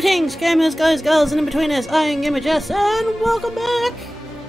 Greetings, gamers, guys, girls, and in between us. I am Gamer and welcome back.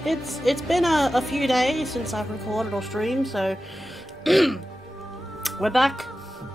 It's it's been a, a few days since I've recorded or streamed, so we're back.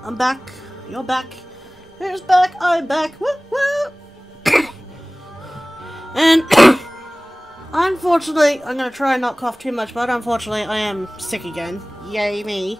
I'm back. You're back. Who's back? I'm back. Woo woo. and unfortunately, I'm gonna try and not cough too much, but unfortunately, I am sick again. Yay me.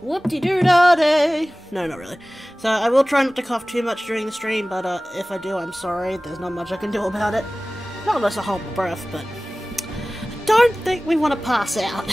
Whoop-de-doo da day. No, not really. So I will try not to cough too much during the stream, but uh, if I do, I'm sorry. There's not much I can do about it. Not unless I hold my breath, but I don't think we want to pass out.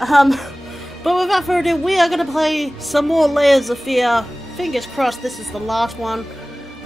um, but without further ado, we are going to play some more Layers of Fear. Fingers crossed this is the last one.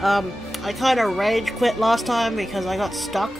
Um, I kind of rage quit last time because I got stuck.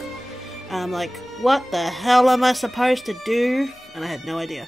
And I'm like, what the hell am I supposed to do? And I had no idea.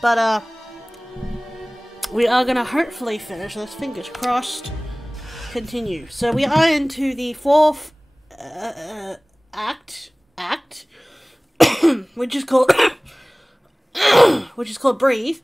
But, uh, we are going to hopefully finish this, fingers crossed. Continue. So we are into the fourth uh, act, act, which is called, which is called Breathe.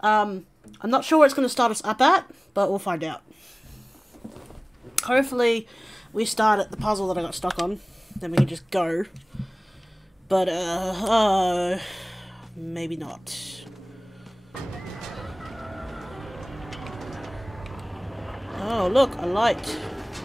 Um, I'm not sure where it's going to start us up at, but we'll find out. Hopefully, we start at the puzzle that I got stuck on, then we can just go. But, uh, uh maybe not. Oh, look, a light.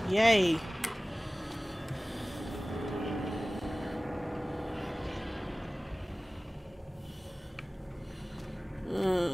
Yay. Uh.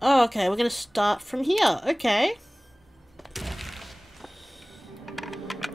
oh, okay, we're gonna start from here. Okay.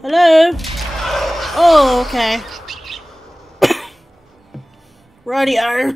Hello? Oh, okay. Radio.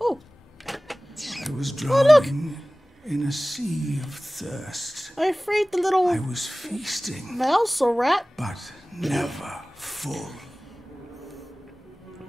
Oh. I was oh, drowning oh, in a sea of thirst. I freed the little. I was feasting. Mouse or rat? But never full.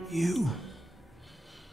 You.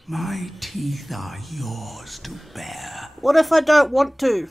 My teeth are yours to bear. What if I don't want to?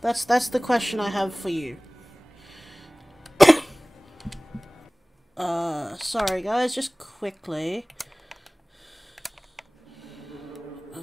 That's that's the question I have for you. Uh, sorry guys, just quickly. Uh,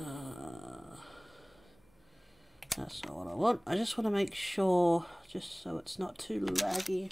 that's not what I want. I just want to make sure, just so it's not too laggy.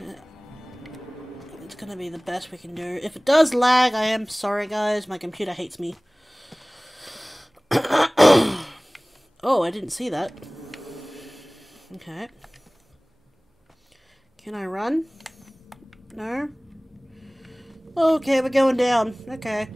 Yeah. It's gonna be the best we can do. If it does lag, I am sorry guys, my computer hates me. oh, I didn't see that. Okay. Can I run? No? Okay, we're going down. Okay.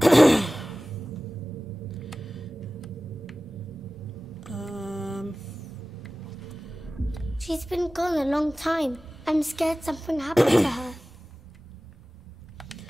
um. She's been gone a long time. I'm scared something happened to her.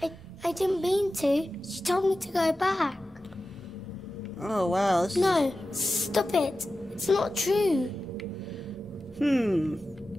I, I didn't mean to. She told me to go back. Oh, wow. This no, stop it. It's not true. Hmm.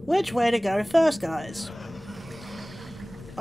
Which way to go first, guys?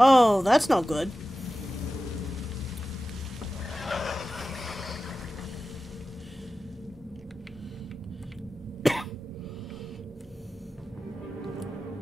Oh, that's not good.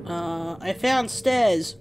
uh, I found stairs.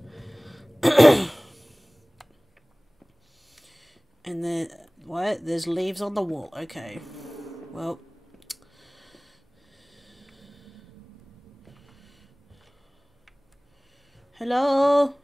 and then, what? There's leaves on the wall. Okay. Well. Hello?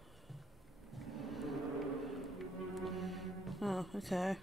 Oh, okay.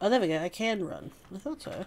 Oh, there we go. I can run. I thought so.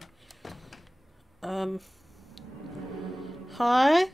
Um. Hi?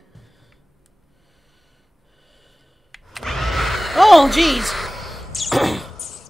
Oh, jeez!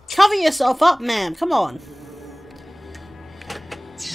Cover yourself up, ma'am. Come on.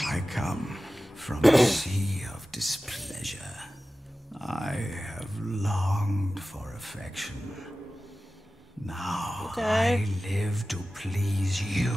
I come from a sea of displeasure. I have longed for affection. Now okay. I live to please you.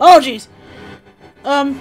Oh jeez. Um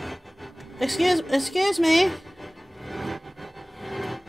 excuse excuse me.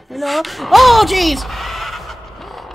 Hello? Oh jeez!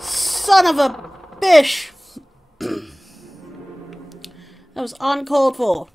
Son of a bish! that was uncalled for.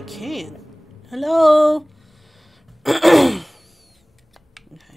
I can. Hello? okay,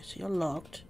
so you're locked.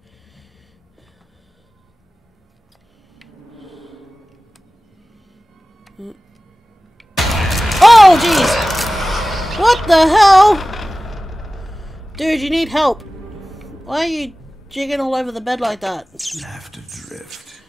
Oh, jeez! What the hell? Dude, you need help. Why are you jigging all over the bed like that? Left adrift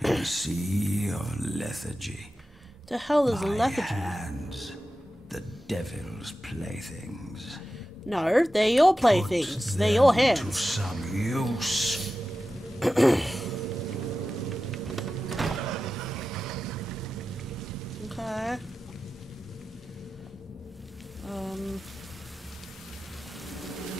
in a sea of lethargy. The hell is My lethargy? hands, the devil's playthings. No, they're your playthings. They're your hands. To some use. Okay. Um.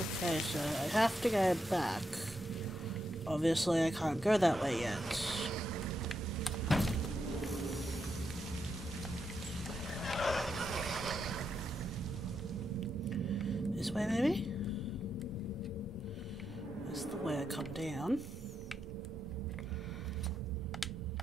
Okay, so To go back. Obviously, I can't go that way yet. This way, maybe? That's the way I come down.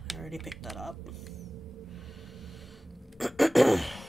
I already picked that up.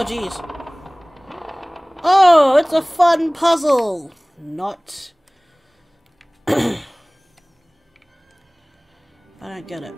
Oh, jeez. Oh, it's a fun puzzle. Not. I don't get it.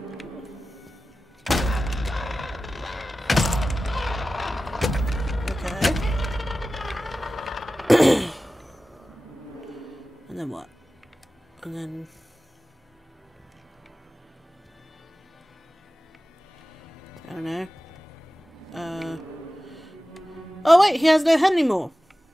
He has no head anymore.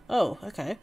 Oh, okay.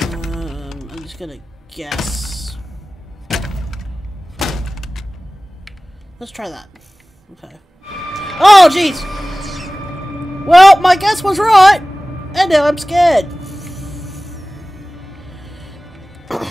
Um, I'm just gonna guess. Let's try that. Okay. Oh, jeez! Well, my guess was right! And now I'm scared.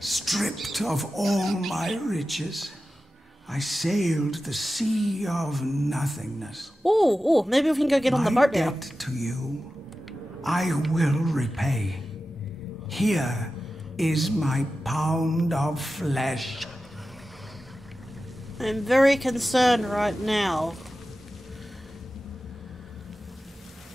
Stripped of all my riches, I sailed the sea of nothingness. Oh, oh, maybe we can go get on the boat now. debt to you, I will repay. Here is my pound of flesh. I'm very concerned right now.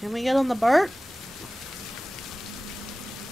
Can we get on the boat?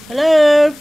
Hello?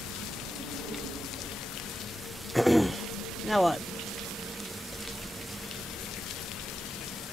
now what?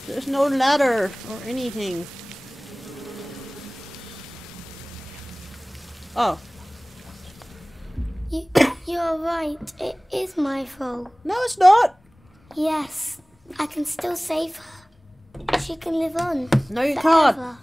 There's no ladder or anything. Oh, You, you're right. It is my fault. no it's not! Yes, I can still save her. She can live on. No you can't! forever.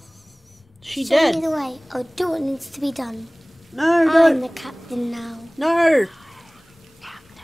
She Show dead! me the way. I'll do what needs to be done. No, I'm no! the captain now. No! Captain.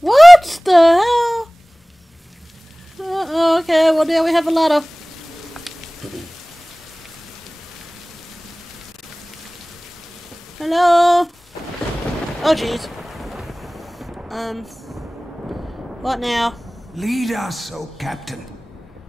What the hell? Uh, okay, well now we have a lot of Hello? Oh jeez. Um, what now? Lead us, O Captain.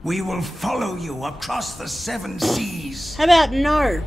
We will follow you across the seven seas. How about no?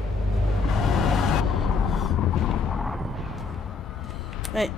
Wait.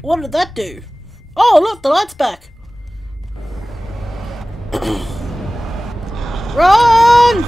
What did that do? Oh, look, the light's back. Run!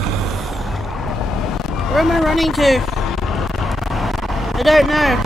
Where am I running to? I don't know.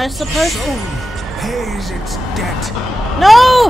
I supposed to? pays its debt. No!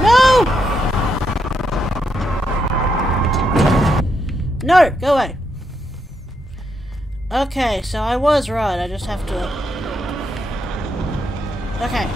No! No, go away. Okay, so I was right. I just have to. Okay.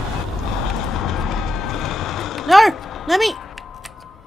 No! Let me.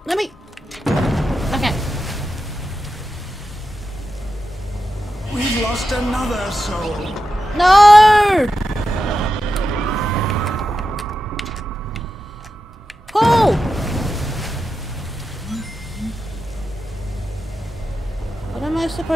Let me. Okay. We've lost another soul. No!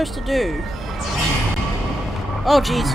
Supposed to do? Oh, jeez.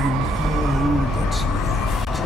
All that's left.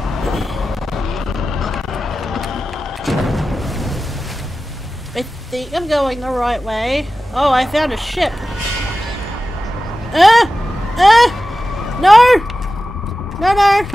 I think I'm going the right way. Oh, I found a ship. Uh! Uh! No! No, no!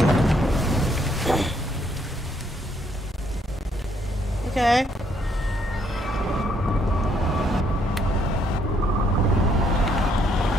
Okay.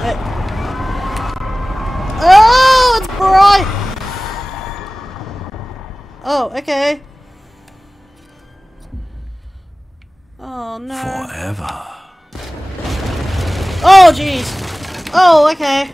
Wait. Oh, it's bright! Oh, okay. Oh, no. Forever. Oh, jeez. Oh, okay.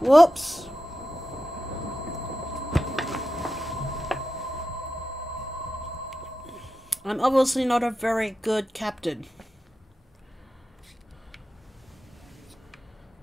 Whoops. I'm obviously not a very good captain.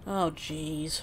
Oh, jeez.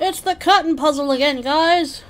It's the cutting puzzle again, guys!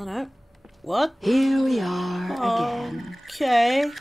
Oh, no. What? Here we are again. Okay.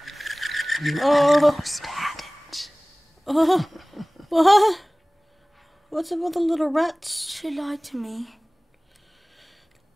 You Oh. almost had it. Oh, what? What's up with the little rats? She lied to me.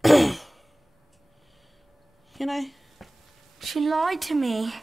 Can I? She lied to me.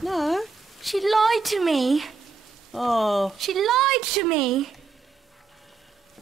No. She lied to me. Oh, She lied to me.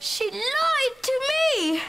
She lied to me.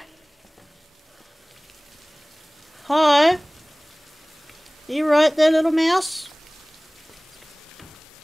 Hi. You right there, little mouse?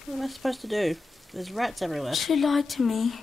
What am I supposed to do? There's rats everywhere. She lied to me.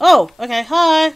Oh, okay. Hi.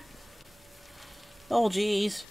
Oh, jeez.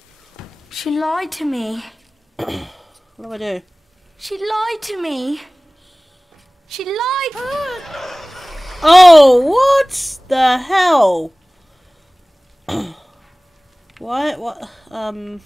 She lied to me. What do I do? She lied to me. She lied. Oh, what the hell? what? What? Um.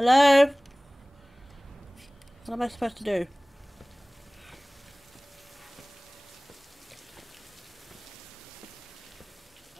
Hello? What am I supposed to do?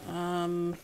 Um.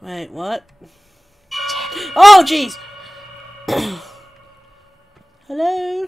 Wait, what? Oh, jeez! Hello?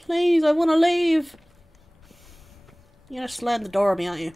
Please, I want to leave. You're gonna slam the door on me, aren't you?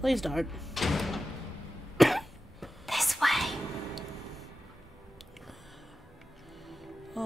Please don't.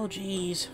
Oh, jeez.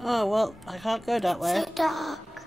Oh, well, I can't go that way. So dark.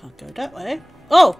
Can't go that way. Oh!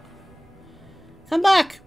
Come back!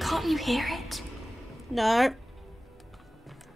Can't you hear it? No.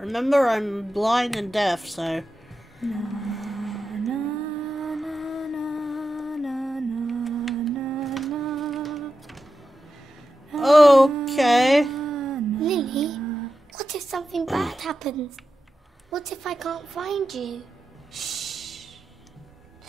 Remember, I'm blind and deaf, so. Okay. Lily, what if something bad happens? What if I can't find you? Shh.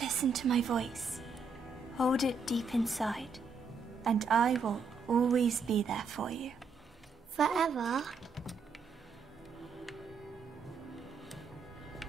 Listen to my voice. Hold it deep inside, and I will always be there for you. Forever?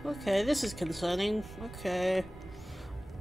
Okay, this is concerning. Okay.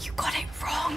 You got it wrong.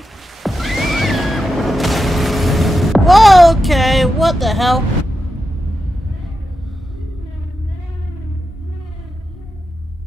Whoa, okay, what the hell?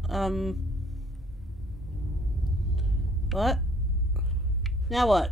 Um. Now what?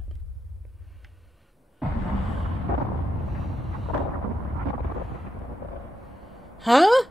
Huh?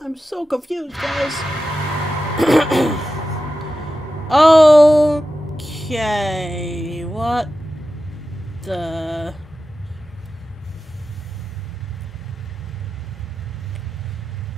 I'm so confused, guys. okay. What the...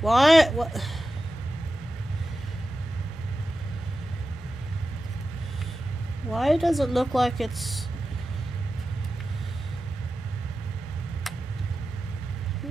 What? What? Why does it look like it's...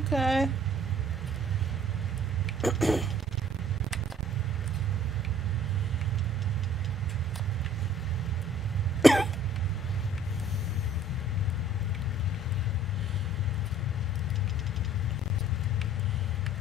Okay.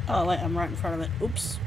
oh wait, I'm right in front of it. Oops.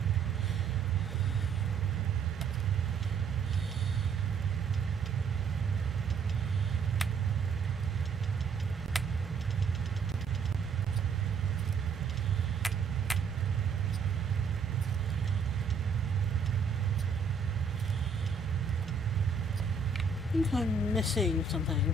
Think I'm missing something.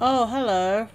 oh, hello.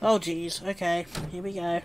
Oh, geez. Okay, here we go.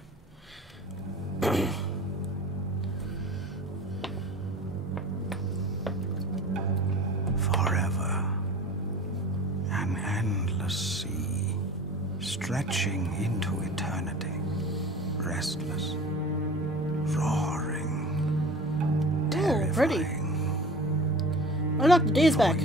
Deer's back.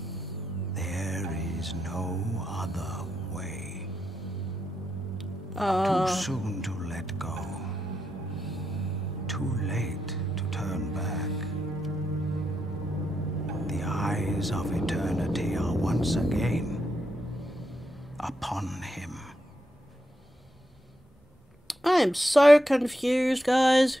Am so confused, guys.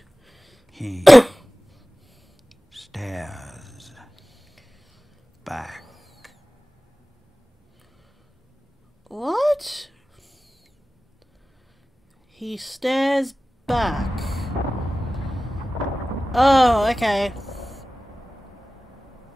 He stares back. What? He stares back. Oh, okay.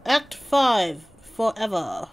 Act 5. Forever.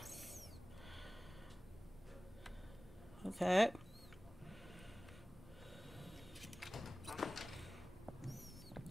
Okay.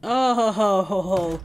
Oh, ho, ho, ho.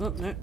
Oh, no.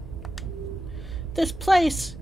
This place!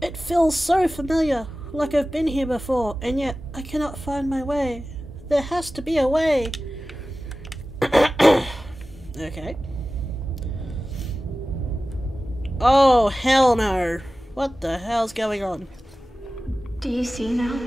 It feels so familiar, like I've been here before, and yet I cannot find my way. There has to be a way. okay. Oh, hell no. What the hell's going on? Do you see now?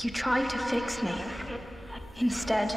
You tried to fix me. Instead,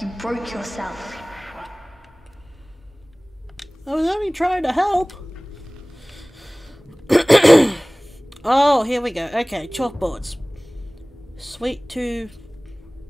you broke yourself. I was only trying to help. oh, here we go. Okay, chalkboards. Sweet to...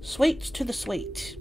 Sweets to the sweet.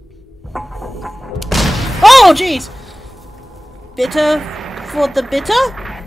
Oh, jeez! Bitter for the bitter?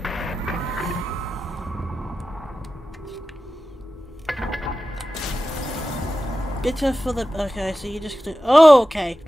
Bitter for the... Okay, so you just... do- Oh, okay.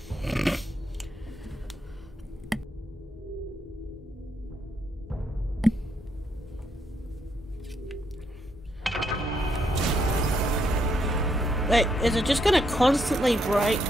Wait, is it just gonna constantly break?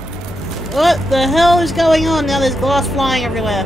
What the hell is going on? Now there's glass flying everywhere.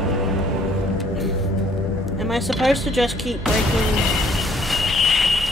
Am I supposed to just keep breaking?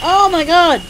Oh my god!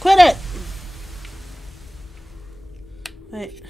Quit it! Wait.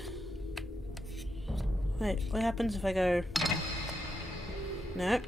Wait, what happens if I go... No.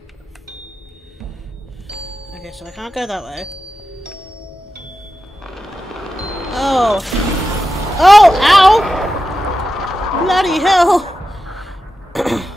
Okay, so I can't go that way. Oh! Oh, ow! Bloody hell!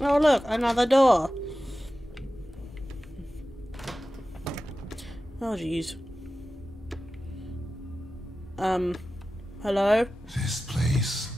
Oh look, another door. Oh jeez. Um, hello? This place,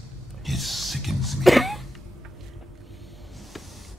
it sickens me.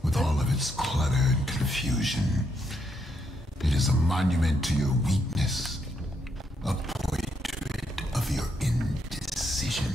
With all of its clutter and confusion, it is a monument to your weakness, a portrait of your indecision,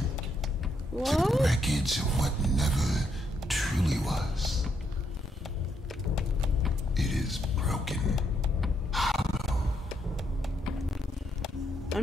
What? wreckage of what never truly was. It is broken, hollow.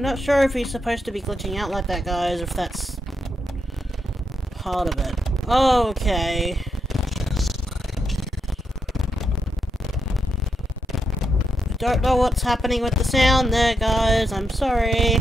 I'm not sure if he's supposed to be glitching out like that, guys, or if that's part of it. Okay. I don't know what's happening with the sound there, guys. I'm sorry.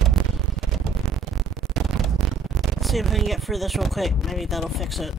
Let's see if we can get through this real quick. Maybe that'll fix it.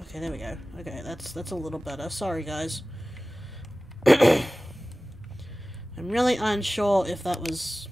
Okay, there we go. Okay, that's that's a little better. Sorry, guys. I'm really unsure if that was...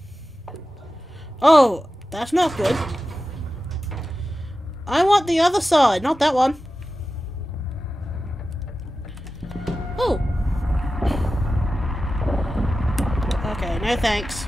Oh, that's not good. I want the other side, not that one. Oh. Okay, no thanks.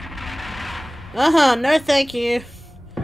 Uh-huh, no thank you.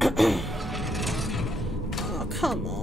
oh, come on.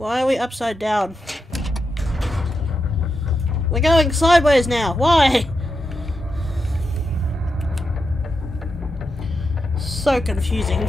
Why are we upside down? We're going sideways now. Why? So confusing.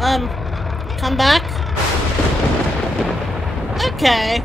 Um, come back. Okay.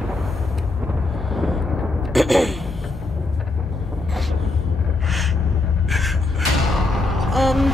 um,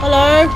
hello?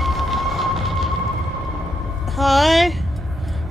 Hi?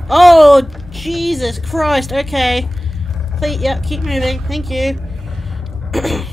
Oh, Jesus Christ. Okay. Please, keep moving. Thank you.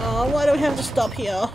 oh, why do we have to stop here?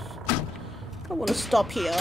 I want to stop here.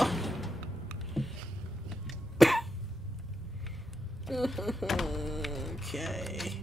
okay.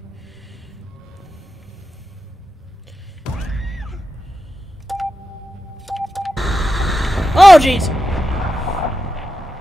Oh, jeez.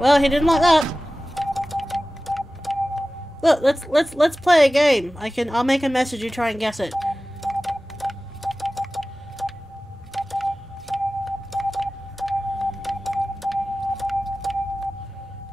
Well, he didn't like that. Look, let's let's let's play a game. I can I'll make a message. You try and guess it.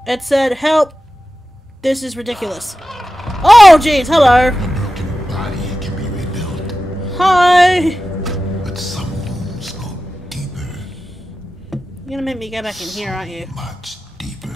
It said, "Help! This is ridiculous." Oh, jeez. Hello. A broken body can be rebuilt, Hi. but some wounds go deeper, You're gonna make me go back in here, aren't you? much deeper.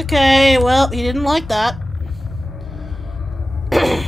Okay. Well, he didn't like that.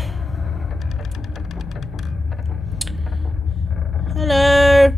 Hello.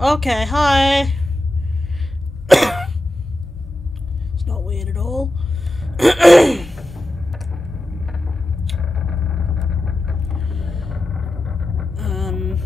Okay, hi. it's not weird at all. um.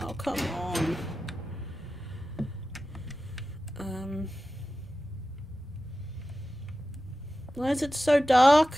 Oh, come on. Um. Why is it so dark?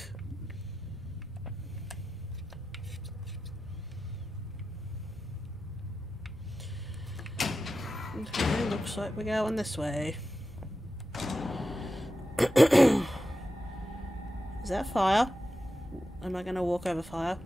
Okay, looks like we're going this way. Is that fire? Am I gonna walk over fire?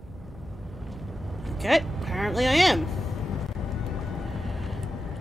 Okay, apparently I am.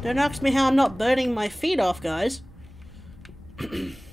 Don't ask me how I'm not burning my feet off, guys.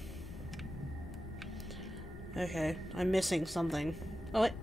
okay, I'm missing something. Oh, wait.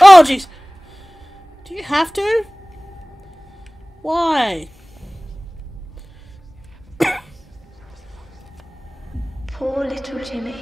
Oh, jeez! Do you have to? Why? Poor little Jimmy.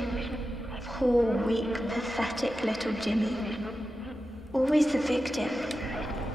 Poor, weak, pathetic little Jimmy. Always the victim.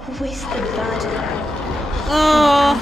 Always the burden. Oh,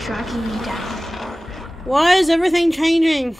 Dragging me down. Why is everything changing?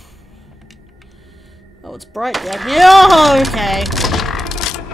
Oh, it's bright down here. Oh, okay.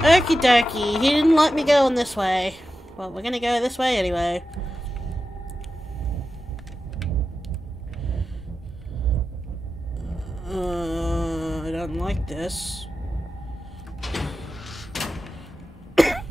Okie dokie. He didn't let me go on this way. Well, we're gonna go this way anyway. Uh, I don't like this. Can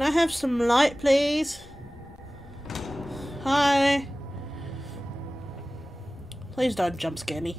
I have some light, please? Hi. Please don't jump scare me.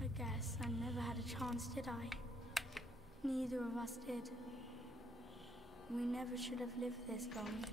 I guess I never had a chance, did I? Neither of us did. We never should have lived this long.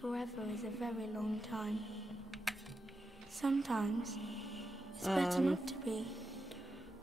Forever is a very long time. Sometimes it's better Um. not to be.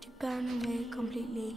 To burn away completely.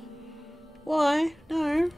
Why? No.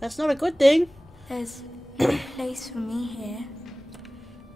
That's not a good thing. There's no place for me here.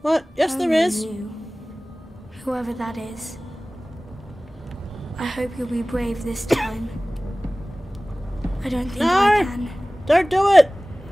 What? Yes, there Only is. You. Whoever that is. I hope you'll be brave this time. I don't think I No. can. Don't do it.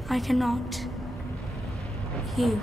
I cannot. You.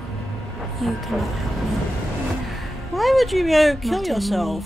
You cannot help me. Why would you go kill Not yourself?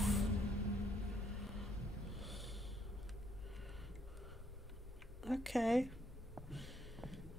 Okay.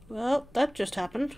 Well, that just happened.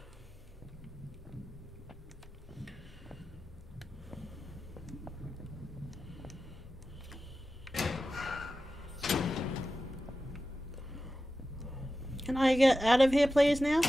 Can I get out of here, please, now?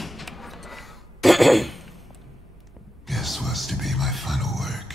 This was to be my final work.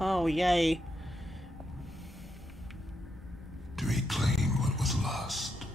Oh, yay. To reclaim what was lost.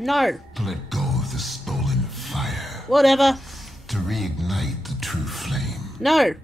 No. To let go of the stolen fire. Whatever. To reignite the true flame. No.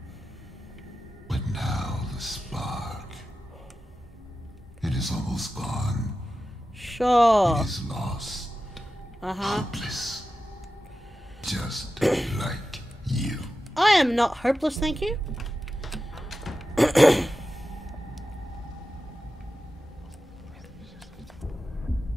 But now the spark. It is almost gone. Sure. It is. Uh huh. Hopeless. Just like you. I am not hopeless, thank you.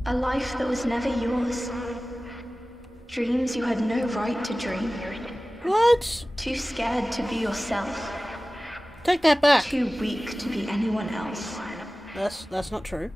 A life that was never yours. Dreams you had no right to dream. What? Too scared to be yourself. Take that back. Too weak to be anyone else. That's that's not true.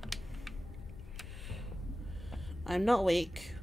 I'm not weak.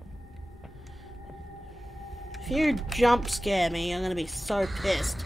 If you jump scare me, I'm gonna be so pissed.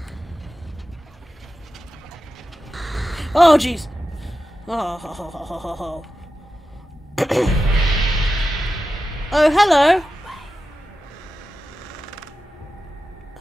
Oh jeez. Oh. oh hello.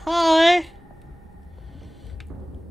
Hi.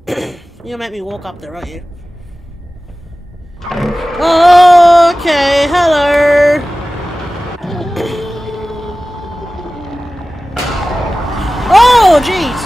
You'll make me walk up there, aren't you? Okay, hello. Oh, jeez.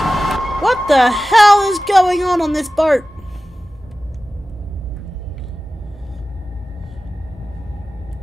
What the hell is going on on this boat?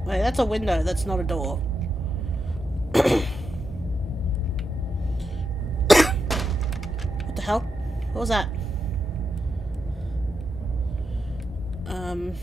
Wait, that's a window. That's not a door. what the hell? What was that? Um...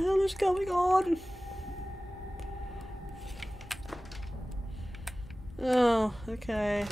the hell is going on? Oh, okay.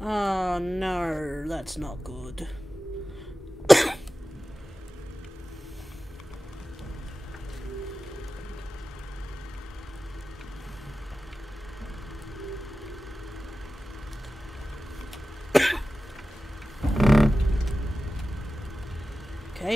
Oh no, that's not good.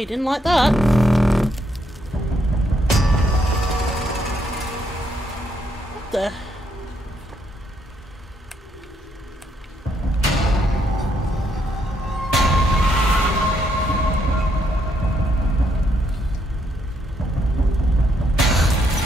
Okay, didn't like that. What the?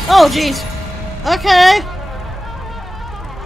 Oh, jeez. Okay.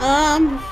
Um.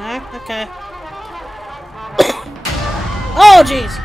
No? Okay. oh, jeez.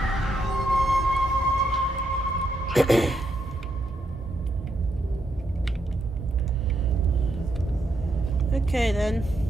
okay, then.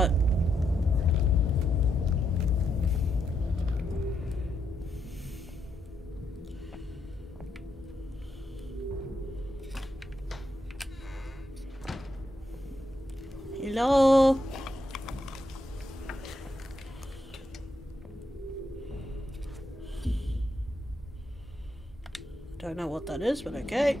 Is, but okay.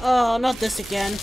Oh, not this again.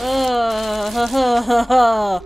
Uh,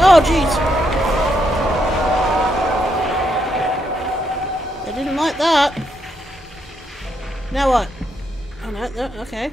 oh, jeez. That. Now what? Oh, no, no, okay.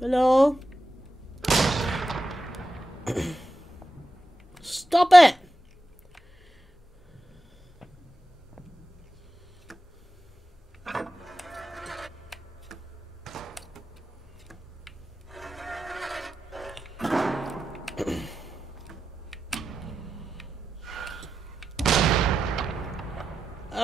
Hello? Stop it!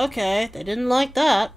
Okay, they didn't like that.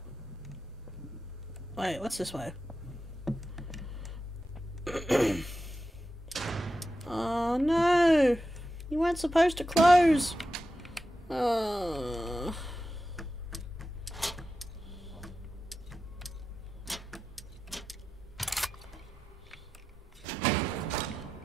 Wait, what's this way? oh no! You weren't supposed to close! Oh.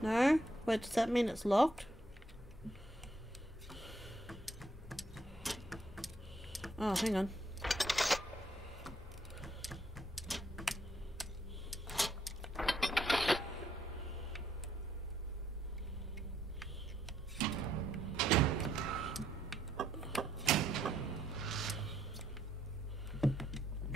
No? Wait, does that mean it's locked? Oh, hang on.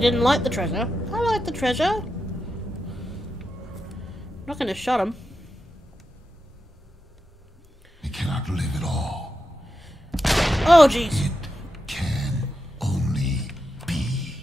Didn't like the treasure? I like the treasure. I'm not gonna shot him. It cannot live at all. Oh, jeez. It can only be.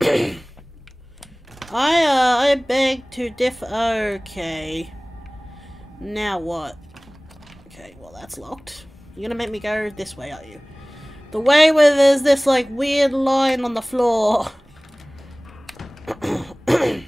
I, uh, I beg to diff- Okay. Now what? Okay, well that's locked. You're gonna make me go this way, are you? The way where there's this, like, weird line on the floor.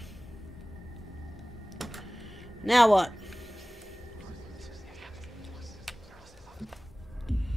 now what?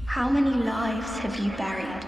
How many lives have you buried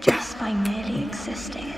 just by merely existing?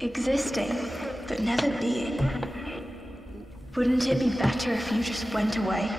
Existing, but never being. Wouldn't it be better if you just went away?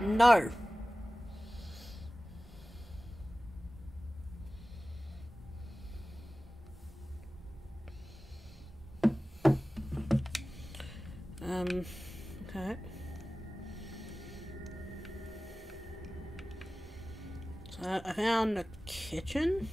No. Um, okay. So I found a kitchen.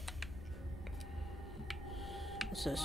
What's this?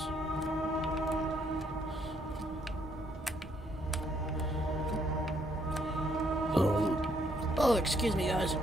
Oh, oh, excuse me, guys.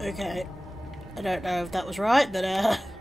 Okay. I don't know if that was right, but uh.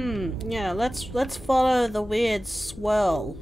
hmm. Yeah. Let's let's follow the weird swirl.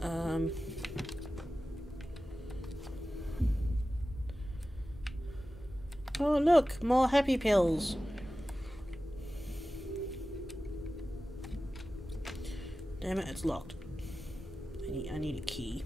Um. Oh look, more happy pills. Damn it, it's locked. I need, I need a key.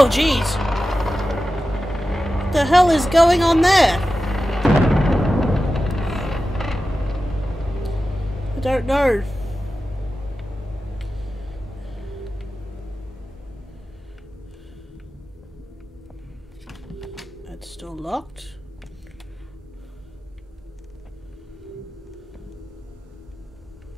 Oh, jeez! What the hell is going on there? I don't know. It's still locked.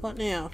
What now?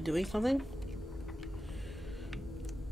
Is this supposed to be doing something?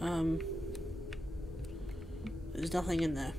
um, there's nothing in there.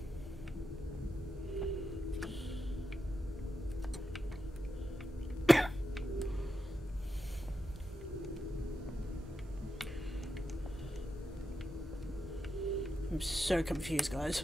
I'm so confused, guys.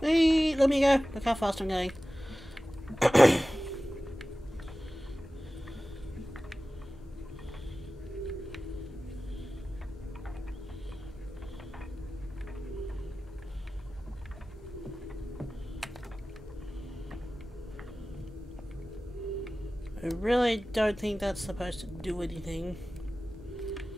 Hey, let me go. Look how fast I'm going. I really don't think that's supposed to do anything.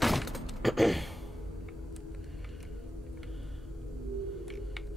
I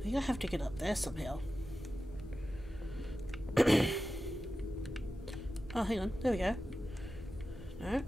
think I have to get up there somehow. oh, hang on. There we go. No.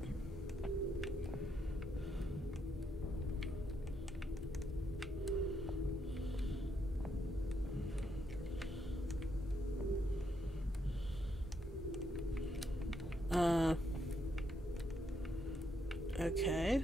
Uh. Okay.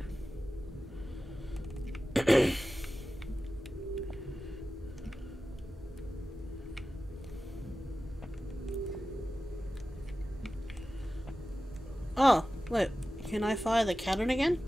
oh, wait. Can I fire the cannon again?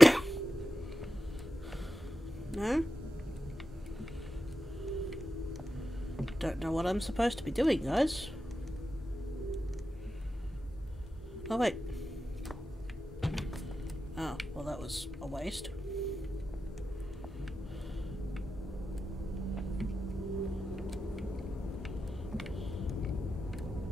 no? Don't know what I'm supposed to be doing, guys. Oh, wait. Oh, well that was a waste.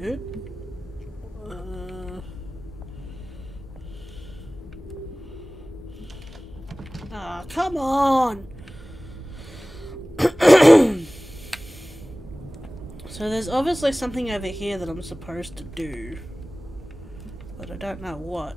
Dude. Uh... Ah, come on! So there's obviously something over here that I'm supposed to do. But I don't know what.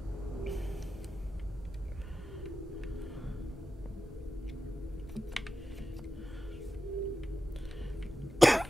I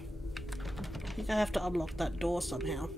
think I have to unlock that door somehow.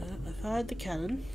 Uh, I fired the cannon.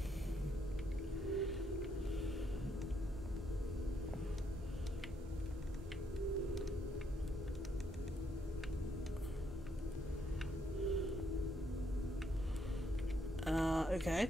Uh, okay.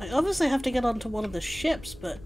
I obviously have to get onto one of the ships, but...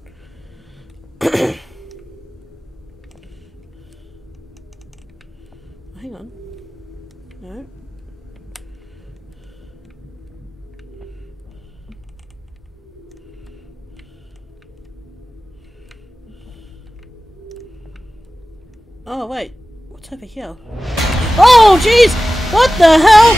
the hell?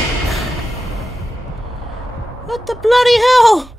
What the bloody hell?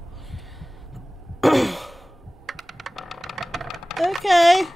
okay.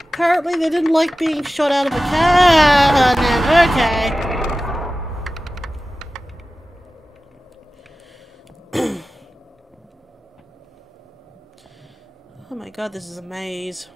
Apparently they didn't like being shot out of a cannon. Okay. oh my god, this is a maze.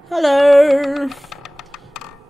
Hello.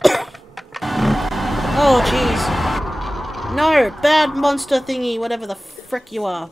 oh, jeez. No, bad monster thingy, whatever the frick you are.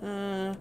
Uh,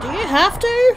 do you have to?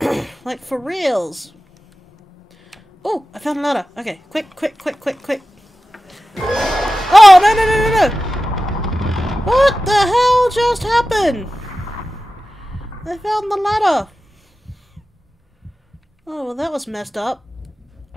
like, for reals? Oh, I found a ladder. Okay, quick, quick, quick, quick, quick. Oh, no, no, no, no, no! What the hell just happened? I found the ladder. Oh, well, that was messed up.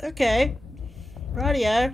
Okay. Radio.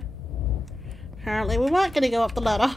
Apparently, we weren't going to go up the ladder.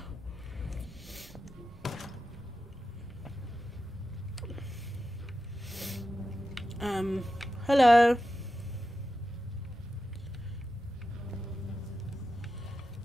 Um, hello.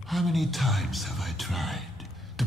How many times have I tried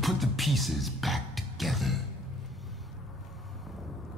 put the pieces back together?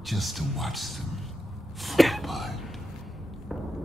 Just to watch them fall apart.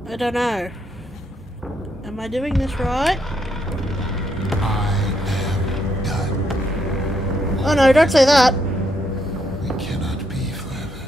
I don't know. Am I doing this right? I am done. Oh no, don't say that. We cannot be forever.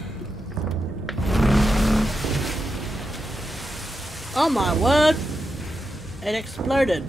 Oh my word. It exploded.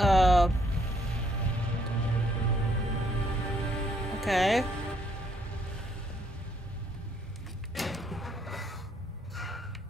Uh. Okay.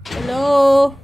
Hello?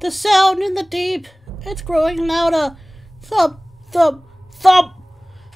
The sound in the deep. It's growing louder. Thump, thump, thump.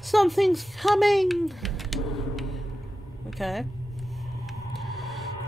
Something's coming. Okay.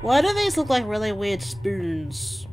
Why do these look like really weird spoons?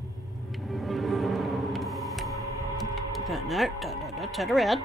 No, no, don't, don't, don't turn around.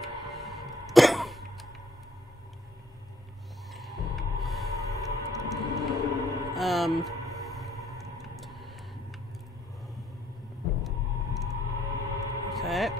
um. Okay.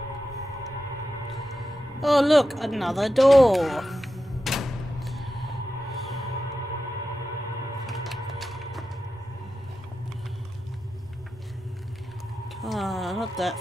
Oh, look, another door.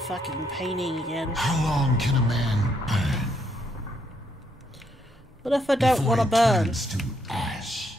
Fucking painting again. How long can a man burn What if I don't want to burn? to ash?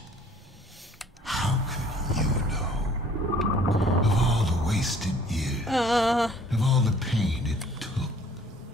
How could you know? Of all the wasted years, Uh, of all the pain it took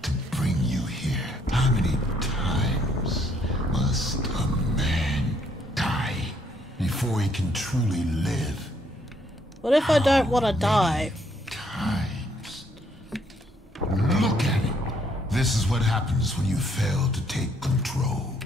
to bring you here, how many times must a man die before he can truly live? what if I don't want to die? times. Look at it. This is what happens when you fail to take control.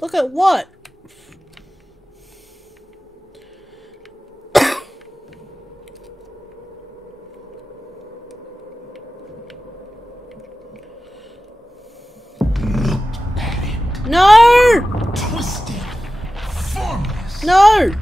Look at what? Look at it. No! Twisted. Formless. No!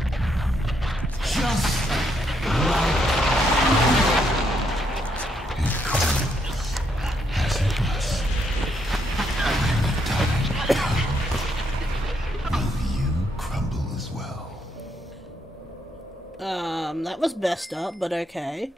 Um, that was messed up, but okay.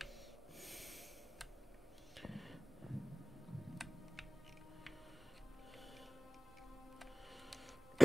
uh,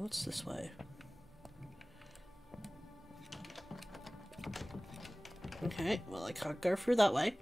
what's this way? Okay, well I can't go through that way.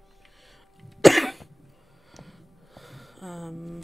um...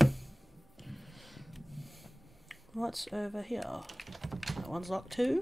What's over here? That one's locked too.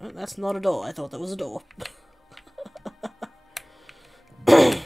Oh, that's not a door. I thought that was a door.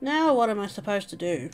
now what am I supposed to do?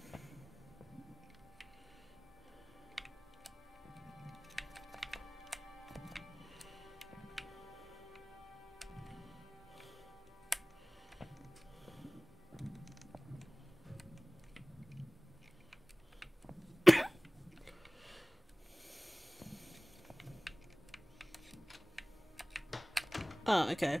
Oh, okay.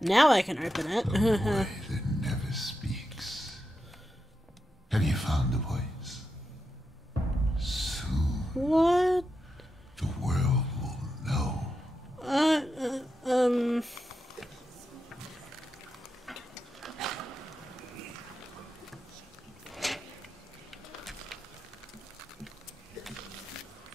Now I can open it. Boy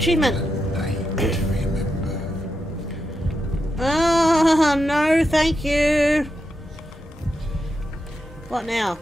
achievement. Ah, no, thank you. What now?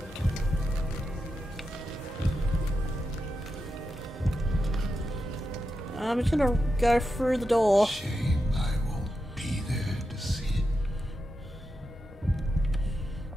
I'm just gonna go through the door. Shame I won't be there to see it.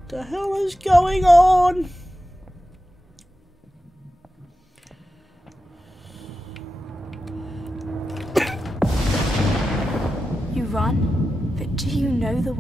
The hell is going on?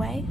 Way?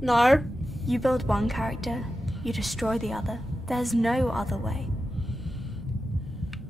No. You build one character, you destroy the other. There's no other way.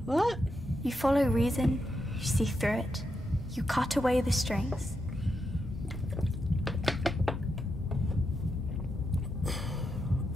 What? You follow reason, you see through it, you cut away the strings.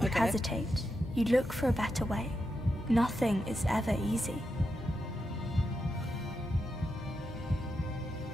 You Okay. hesitate, you look for a better way. Nothing is ever easy.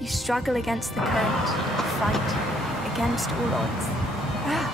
You struggle against the current, fight against all odds. Ah.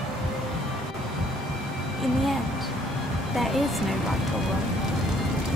In the end, there is no right or wrong.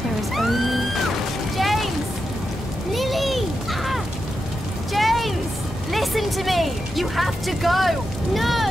There is only James! Lily! Ah! James! Listen to me! You have to go! No!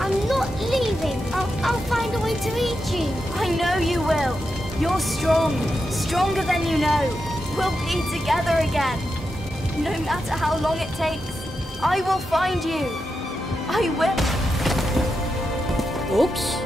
I'm not leaving. I'll, I'll find a way to reach you. I know you will. You're strong, stronger than you know. We'll be together again. No matter how long it takes, I will find you. I will. Oops.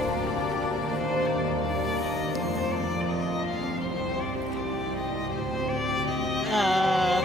Uh.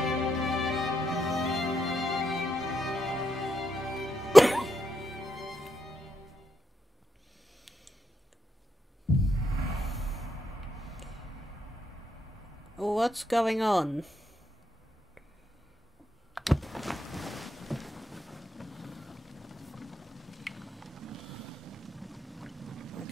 What's going on?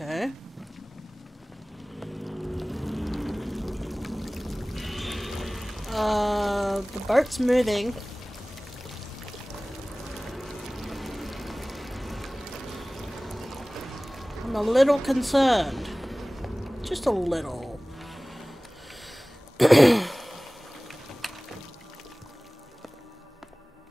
Okay. Uh, moving. I'm a little concerned. Just a little.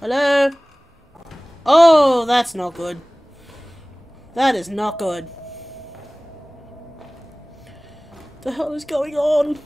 Hello? Oh, that's not good. That is not good. The hell is going on?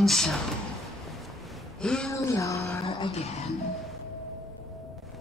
And so, here we are again.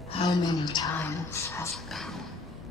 How many times has it been?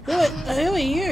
Who are, who are you?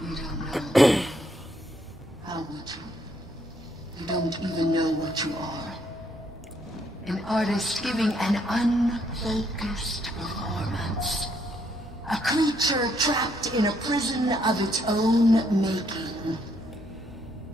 You don't know. How would you? You don't even know what you are. An artist giving an unfocused performance. A creature trapped in a prison of its own making.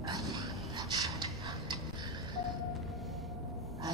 A thing that should not.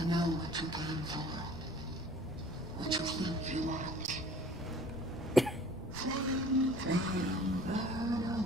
I know what you came for. What you think you want. Flame, flame, burn.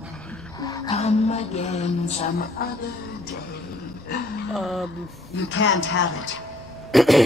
Come again some other day. Um, You can't have it.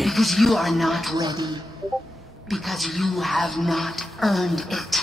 because you are not ready. Because you have not earned it.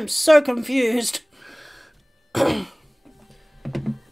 I'm so confused. Wait,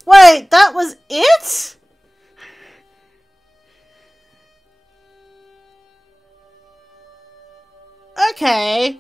that was it? Okay.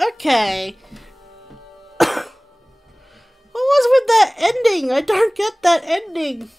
Okay. what was with that ending? I don't get that ending.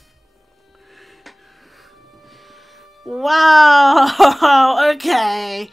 Wow. Okay.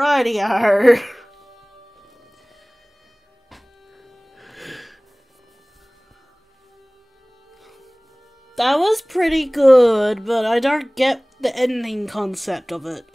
Righty are. That was pretty good, but I don't get the ending concept of it.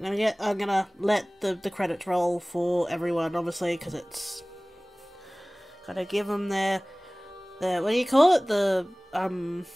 I'm gonna, I'm gonna let the, the credits roll for everyone, obviously, because it's gotta give them their, their what do you call it the um.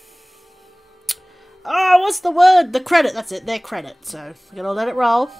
Oh, what's the word? The credit. That's it. Their credit. So we're gonna let it roll.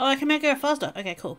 Oh, I can make it faster. Okay, cool.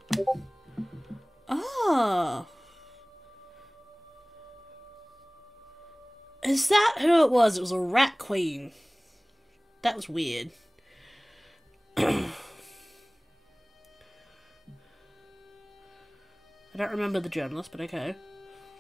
Oh. Is that who it was? It was a rat queen. That was weird. I don't remember the journalist, but okay.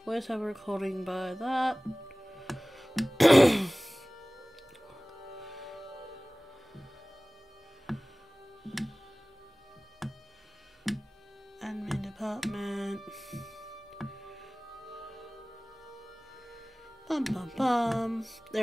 Voiceover recording by that.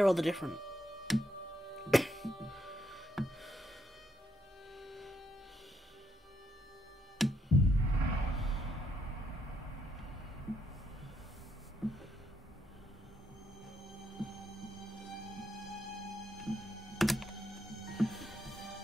They're all the different.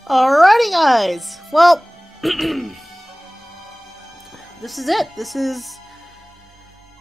Alrighty, guys. Well, this is it. This is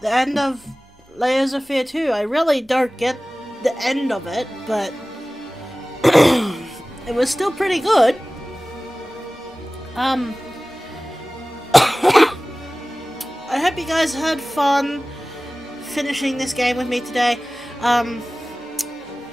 the end of Layers of Fear 2. I really don't get the end of it, but it was still pretty good. Um, I hope you guys had fun finishing this game with me today. Um,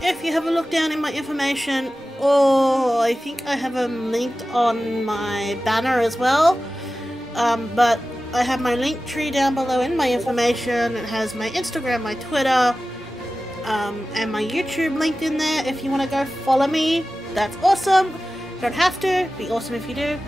if you have a look down in my information, or I think I have them linked on my banner as well. Um, but I have my LinkTree down below in my information. It has my Instagram, my Twitter, um, and my YouTube linked in there. If you want to go follow me, that's awesome. You don't have to. Be awesome if you do.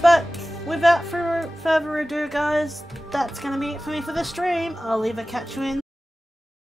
But without further ado, guys, that's going to be it for me for the stream. I'll either catch you in